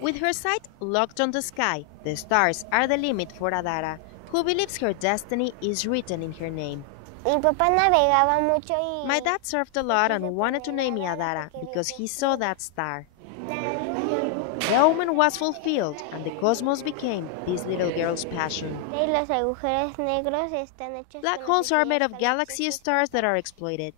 With her sight locked on the sky, the stars are the limit for Adhara, who believes her destiny is written in her name. Mi papá navegaba mucho y... My dad surfed a lot and wanted to name me Adhara because he saw that star. The omen was fulfilled and the cosmos became this little girl's passion. Y los agujeros negros están hechos Black holes are made of galaxy stars that are exploited.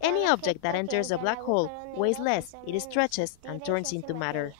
Any object that enters a black hole weighs less, it stretches and turns into matter.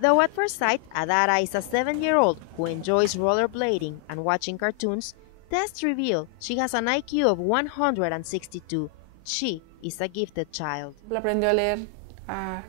Though at first sight, Adhara is a seven year old who enjoys rollerblading and watching cartoons, tests reveal she has an IQ of 162. She is a gifted child. Aprendió a leer ah.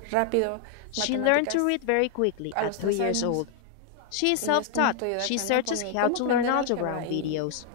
She learned to read very quickly at three years old. She is self taught. She searches how to learn algebra on videos.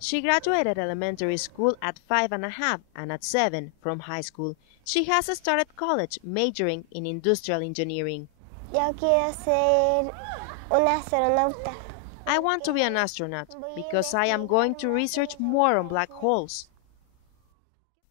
She graduated elementary school at five and a half and at seven from high school. She has started college majoring in industrial engineering. Yo quiero ser una astronauta. I want to be an astronaut because I am going to research more on black holes.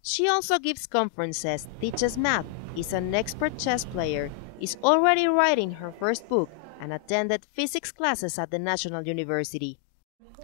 She also gives conferences, teaches math, is an expert chess player, is already writing her first book, and attended physics classes at the National University.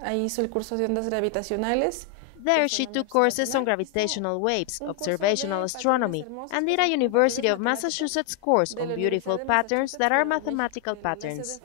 Ahí hizo el curso de ondas gravitacionales. There she took courses on gravitational waves, observational astronomy, and did a University of Massachusetts course on beautiful patterns that are mathematical patterns.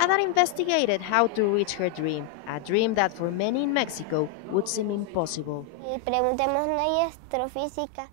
Ada investigated how to reach her dream, a dream that for many in Mexico would seem impossible. Y preguntemos, no hay astrofísica.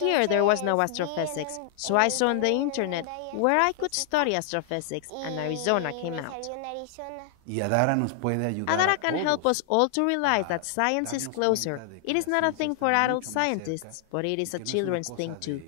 Here there was no astrophysics, so I saw on the internet where I could study astrophysics, and Arizona came out. Salió en Arizona. Y Adhara nos puede ayudar. Adhara can help us all to realize that science is closer. cuenta de que It is not a thing for adult scientists, but it is a no es una children's thing too.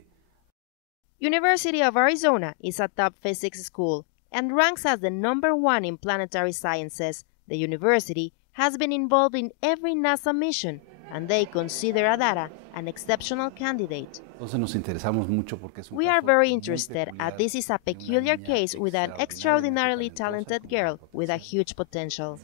University of Arizona is a top physics school and ranks as the number one in planetary sciences. The university has been involved in every NASA mission, and they consider Adhara an exceptional candidate. Entonces nos interesamos mucho porque es un We are very interested, as this is a peculiar case with an extraordinarily talented girl with a huge potential.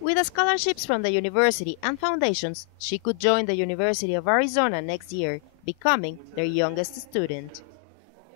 With the scholarships from the university and foundations, she could join the University of Arizona next year, becoming their youngest student.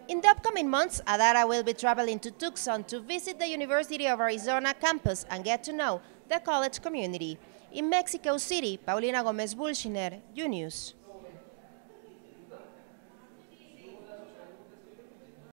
In the upcoming months, Adhara will be traveling to Tucson to visit the University of Arizona campus and get to know the college community. In Mexico City, Paulina Gomez Bulshiner, UNews.